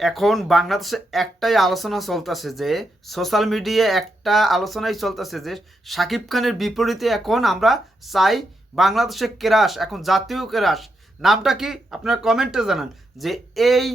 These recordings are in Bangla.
এখন বাংলাদেশে একটাই আলোচনা চলতেছে যে সোশ্যাল মিডিয়ায় একটা আলোচনাই চলতেছে যে শাকিব খানের বিপরীতে এখন আমরা চাই বাংলাদেশে ক্রাশ এখন জাতীয় ক্রাশ নামটা কি? আপনারা কমেন্টে জানান। যে এই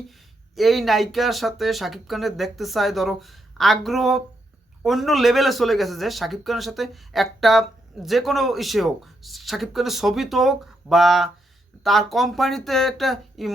এই নায়িকার সাথে শাকিব খানের দেখতে চাই, ধরো, আগ্রহ অন্য লেভেলে চলে গেছে যে শাকিব খানের সাথে একটা যে কোনো ইসে হোক শাকিব খানের ছবিতে হোক বা তার কোম্পানিতে একটা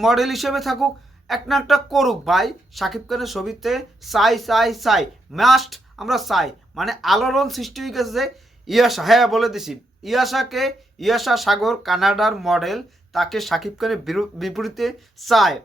মডেল হিসেবে থাকুক এক না একটা করুক ভাই। শাকিব খানের ছবিতে চাই চাই চাই মাস্ট আমরা চাই মানে আলোড়ন সৃষ্টি হয়ে গেছে যে ইয়াশা হ্যাঁ বলে দিছি। ইয়াশাকে ইয়াশা সাগর, কানাডার মডেল, তাকে শাকিব খানের বিপরীতে চায়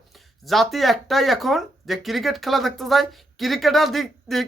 জাতি একটাই এখন যে ক্রিকেট খেলা দেখতে যায়, ক্রিকেটার দিক দিক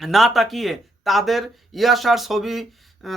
না তাকিয়ে তাদের ইয়াসার ছবি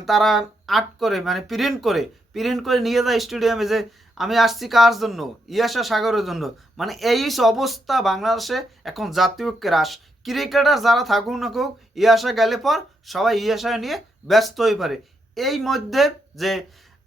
তারা আর্ট করে মানে প্রিন্ট করে প্রিন্ট করে নিয়ে যায় স্টেডিয়ামে যে আমি আসছি কার জন্য? ইয়াসা সাগরের জন্য। মানে এই অবস্থা বাংলাদেশে এখন জাতীয় ক্রাশ। ক্রিকেটার যারা থাকুক না থাকুক ইয়াসা গেলে পর সবাই ইয়াসা নিয়ে ব্যস্ত হয়ে পারে এই মধ্যে যে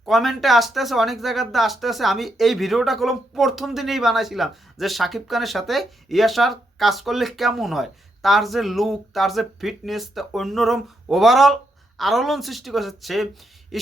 কমেন্টে আসতে আসতেছে, অনেক জায়গাতে আসতেছে, আমি এই ভিডিওটা করলাম, প্রথম দিনেই বানাইছিলাম যে শাকিব খানের সাথে ইয়াসার কাজ করলে কেমন হয়? তার যে লুক তার যে ফিটনেস তা অন্যরকম ওভারঅল আলোড়ন সৃষ্টি করেছে।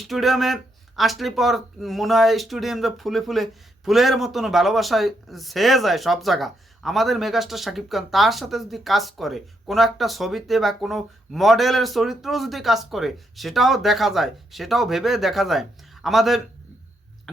স্টেডিয়ামে আসলে পর মনে হয় স্টেডিয়ামটা ফুলে ফুলে, ফুলের মতন ভালোবাসায় ছেয়ে যায় সব জায়গা। আমাদের মেগাস্টার শাকিব খান তার সাথে যদি কাজ করে, কোনো একটা ছবিতে বা কোনো মডেলের চরিত্র যদি কাজ করে, সেটাও দেখা যায়, সেটাও ভেবে দেখা যায়। আমাদের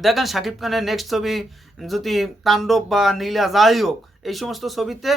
দেখেন শাকিব খানের নেক্সট ছবি যদি তাণ্ডব বা নীলা যাই হোক এই সমস্ত ছবিতে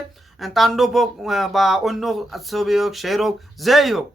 তাণ্ডব হোক বা অন্য ছবি হোক, শের হোক, যেই হোক,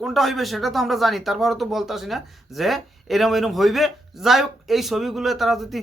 কোনটা হইবে সেটা তো আমরা জানি তারপরে তো বলতেছি না যে এরম এরম হইবে। যাই হোক, এই ছবিগুলো তারা যদি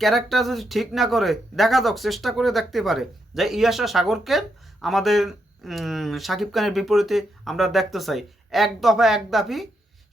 ক্যারেক্টার যদি ঠিক না করে, দেখা যাক, চেষ্টা করে দেখতে পারে যে ইয়াশা সাগরকে আমাদের শাকিব খানের বিপরীতে আমরা দেখতে চাই। এক দফা এক দাফি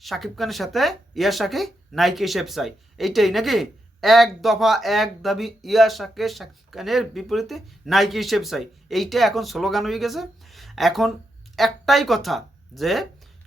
শাকিব খানের সাথে ইয়াশাকে নায়িকা হিসেবে চাই। এইটাই নাকি? এক দফা, এক দাবি ইয়াশাকে শাকিব খানের বিপরীতে নায়িকা হিসেবে চাই। এইটা এখন স্লোগান হয়ে গেছে। এখন একটাই কথা যে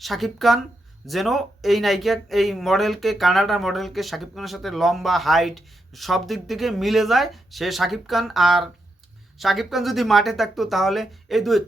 শাকিব খান যেন এই নায়িকা এই মডেলকে কানাডা মডেলকে শাকিব খানের সাথে লম্বা, হাইট সব দিক থেকে মিলে যায়। সে শাকিব খান আর শাকিব খান যদি মাঠে থাকতো তাহলে এই দুই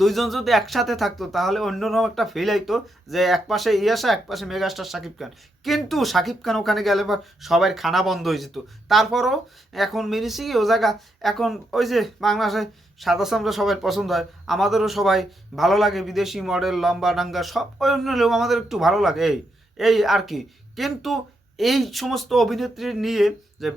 দুইজন যদি একসাথে থাকতো, তাহলে অন্যরকম একটা ফিল হইতো যে এক পাশে ইয়াসা এক পাশে মেগাস্টার শাকিব খান। কিন্তু শাকিব খান ওখানে গেলে পর সবার খানা বন্ধ হয়ে যেত। তারপরও এখন মিনিসি ও জায়গা, এখন ওই যে বাংলাদেশে সাদা সামরা সবাই পছন্দ হয়, আমাদেরও সবাই ভালো লাগে, বিদেশি মডেল লম্বা ডাঙ্গা, সব ওই অন্য লোক আমাদের একটু ভালো লাগে, এই এই আর কি। কিন্তু এই সমস্ত অভিনেত্রী নিয়ে যে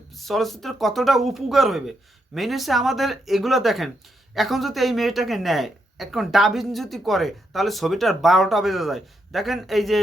চলচ্চিত্রের কতটা উপকার হইবে, মেন হচ্ছে আমাদের এগুলো দেখেন, এখন যদি এই মেয়েটাকে নেয় এখন ডাবিং যদি করে তাহলে ছবিটার বারোটা বেজে যায়। দেখেন এই যে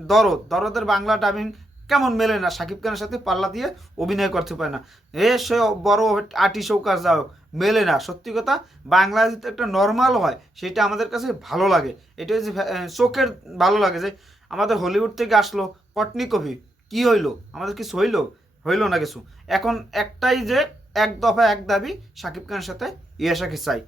দরদ দরদের বাংলা ডাবিং কেমন মেলে না শাকিব খানের সাথে পাল্লা দিয়ে অভিনয় করতে পারে না। এ সে বড় আটি চৌকার যাও মেলে না। সত্যি কথা বাংলা যদি একটা নর্মাল হয় সেটা আমাদের কাছে ভালো লাগে। এটা আহ, চোখের ভালো লাগে যে আমাদের হলিউড থেকে আসলো পটনি কবি। কি হইল? আমাদের কিছু হইল? হইল না কিছু। এখন একটাই যে এক দফা, এক দাবি শাকিব খানের সাথে ইয়াশাকে চাই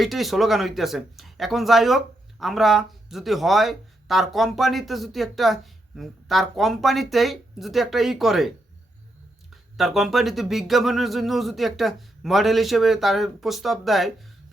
এইটাই স্লোগান হইতেছে। এখন যাই হোক, আমরা যদি হয়, তার কোম্পানিতে যদি একটা, তার কোম্পানিতেই যদি একটা ই করে, তার কোম্পানিতে বিজ্ঞাপনের জন্য যদি একটা মডেল হিসেবে তার প্রস্তাব দেয়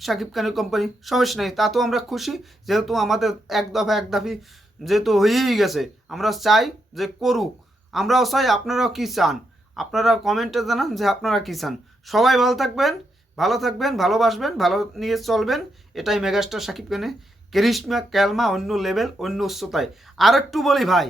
শাকিব খানের কোম্পানি, সমস্যা নেই তাতেও আমরা খুশি। যেহেতু আমাদের এক দফা, এক দাফি যেহেতু হয়েই গেছে, আমরা চাই যে করুক। আমরাও চাই, আপনারাও কি চান? আপনারা কমেন্টে জানান যে আপনারা কী চান। সবাই ভালো থাকবেন ভালো থাকবেন, ভালোবাসবেন, ভালো নিয়ে চলবেন। এটাই মেগাস্টার সাকিব খানে কেরিশমা, ক্যালমা, অন্য লেভেল, অন্য উচ্চতায়। আর একটু বলি ভাই,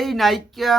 এই নায়িকা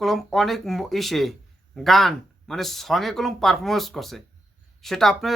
কলম অনেক ইসে, গান মানে সঙ্গে কলম পারফরমেন্স করছে। সেটা আপনি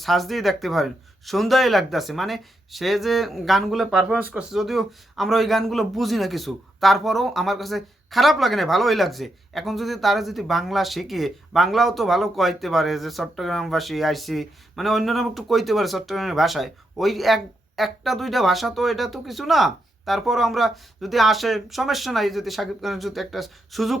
সার্চ দিয়ে দেখতে পারেন। সুন্দরই লাগতেছে। মানে সে যে গানগুলো পারফরমেন্স করছে, যদিও আমরা ওই গানগুলো বুঝি না কিছু, তারপরেও আমার কাছে খারাপ লাগে না, ভালোই লাগছে। এখন যদি তারা যদি বাংলা শিখিয়ে বাংলাও তো ভালো কইতে পারে যে চট্টগ্রামবাসী, আইসি মানে অন্যরকম একটু কইতে পারে চট্টগ্রামের ভাষায়। ওই এক, একটা দুইটা ভাষা তো এটা তো কিছু না। তারপরও আমরা যদি আসে, সমস্যা নাই যদি সাকিব খানের যদি একটা সুযোগ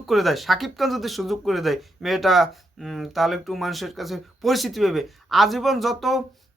করে দেয়, সাকিব খান যদি সুযোগ করে দেয়, মেয়েটা তাহলে একটু মানুষের কাছে পরিস্থিতি পাবে। আজীবন যত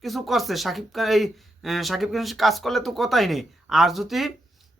কিছু করছে, সাকিব খান এই সাকিব খান কাজ করলে তো কথাই নেই। আর যদি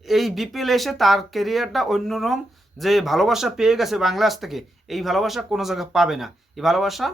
এই বিপিএল এসে তার কেরিয়ারটা অন্যরকম যে ভালোবাসা পেয়ে গেছে বাংলাদেশ থেকে, এই ভালোবাসা কোনো জায়গায় পাবে না। এই ভালোবাসা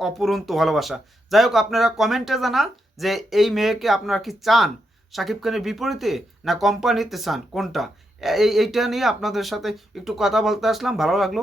অপরন্ত ভালোবাসা। যাই হোক, আপনারা কমেন্টে জানান যে এই মেয়েকে আপনারা কি চান? শাকিব খানের বিপরীতে না কোম্পানিতে চান? কোনটা? এই, এইটা নিয়ে আপনাদের সাথে একটু কথা বলতে আসলাম, ভালো লাগল।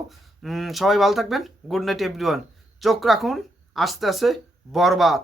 সবাই ভালো থাকবেন। Good night, everyone. চোখ রাখুন, আস্তে আস্তে, বরবাদ।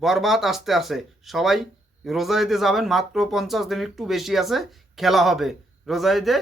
বরবাদ আস্তে আসে সবাই রোজা ঈদে যাবেন, মাত্র পঞ্চাশ দিন একটু বেশি আছে, খেলা হবে। রোজা ঈদে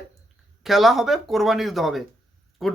খেলা হবে, কোরবানি দিতে হবে। গুড